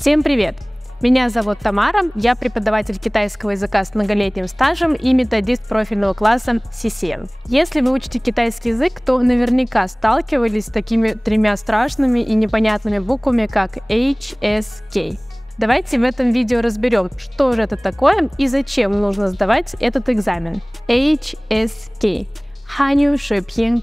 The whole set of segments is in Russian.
Всем привет! Меня зовут Тамара, я преподаватель китайского языка с многолетним стажем и методист профильного класса CCN. Если вы учите китайский язык, то наверняка сталкивались с такими тремя страшными и непонятными буквами, как H, S, K. Давайте в этом видео разберем, что же это такое и зачем нужно сдавать этот экзамен. HSK – Ханю Шипьен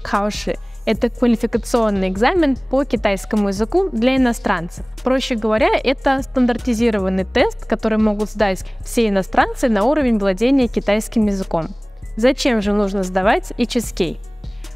Каоши – это квалификационный экзамен по китайскому языку для иностранцев. Проще говоря, это стандартизированный тест, который могут сдать все иностранцы на уровень владения китайским языком. Зачем же нужно сдавать HSK?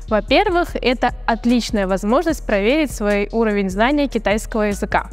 Во-первых, это отличная возможность проверить свой уровень знания китайского языка.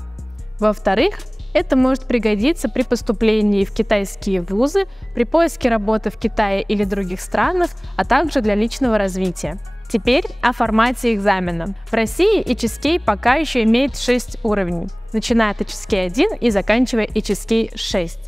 Во-вторых, это может пригодиться при поступлении в китайские вузы, при поиске работы в Китае или других странах, а также для личного развития. Теперь о формате экзамена. В России HSK пока еще имеет 6 уровней, начиная от HSK 1 и заканчивая HSK 6.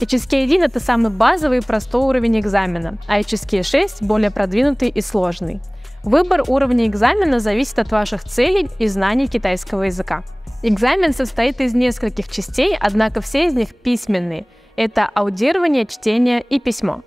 HSK 1 это самый базовый и простой уровень экзамена, а HSK 6 более продвинутый и сложный. Выбор уровня экзамена зависит от ваших целей и знаний китайского языка. Экзамен состоит из нескольких частей, однако все из них письменные. Это аудирование, чтение и письмо.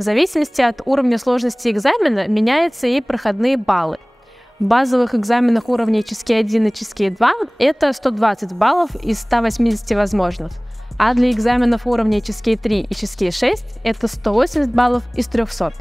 В зависимости от уровня сложности экзамена меняются и проходные баллы. В базовых экзаменах уровня HSK 1 и HSK 2 это 120 баллов из 180 возможных, а для экзаменов уровня HSK 3 и HSK 6 это 180 баллов из 300.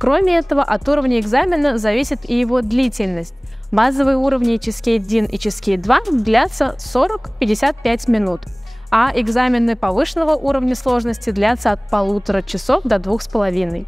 Кроме этого, от уровня экзамена зависит и его длительность. Базовые уровни HSK 1 и HSK 2 длятся 40-55 минут, а экзамены повышенного уровня сложности длятся от полутора часов до двух с половиной.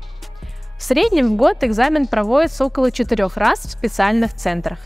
В среднем в год экзамен проводится около четырех раз в специальных центрах.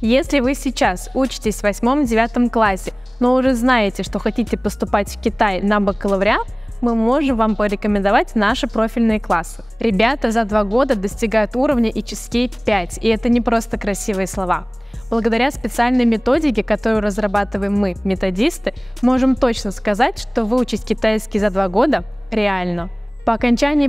Если вы сейчас учитесь в 8-9 классе, но уже знаете, что хотите поступать в Китай на бакалавриат, мы можем вам порекомендовать наши профильные классы. Ребята за два года достигают уровня HSK 5, и это не просто красивые слова. Благодаря специальной методике, которую разрабатываем мы, методисты, можем точно сказать, что выучить китайский за два года реально. По окончании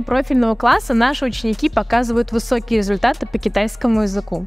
профильного класса наши ученики показывают высокие результаты по китайскому языку.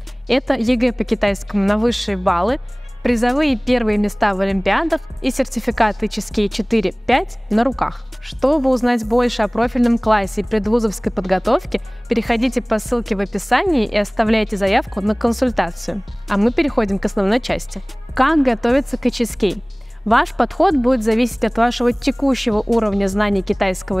Это ЕГЭ по китайскому на высшие баллы, призовые первые места в Олимпиадах и сертификаты HSK 4-5 на руках. Чтобы узнать больше о профильном классе и предвузовской подготовке, переходите по ссылке в описании и оставляйте заявку на консультацию. А мы переходим к основной части. Как готовиться к HSK? Ваш подход будет зависеть от вашего текущего уровня знаний китайского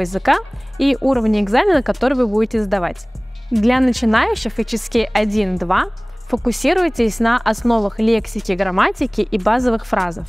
языка и уровня экзамена, который вы будете сдавать. Для начинающих HSK 1-2 Фокусируйтесь на основах лексики, грамматики и базовых фразов.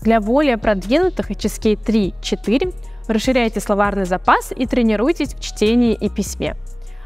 Для более продвинутых HSK 3-4 расширяйте словарный запас и тренируйтесь в чтении и письме.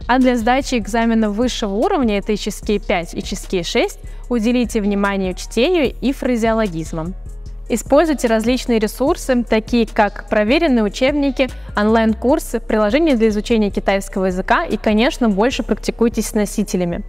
А для сдачи экзамена высшего уровня, это HSK 5 и HSK 6, уделите внимание чтению и фразеологизмам. Используйте различные ресурсы, такие как проверенные учебники, онлайн-курсы, приложения для изучения китайского языка и, конечно, больше практикуйтесь с носителями.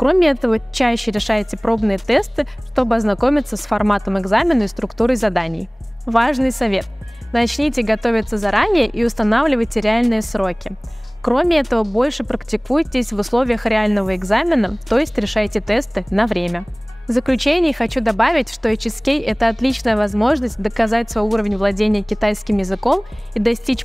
Кроме этого, чаще решайте пробные тесты, чтобы ознакомиться с форматом экзамена и структурой заданий. Важный совет. Начните готовиться заранее и устанавливайте реальные сроки. Кроме этого, больше практикуйтесь в условиях реального экзамена, то есть решайте тесты на время. В заключение хочу добавить, что HSK – это отличная возможность доказать свой уровень владения китайским языком и достичь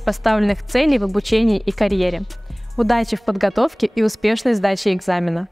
поставленных целей в обучении и карьере. Удачи в подготовке и успешной сдачи экзамена!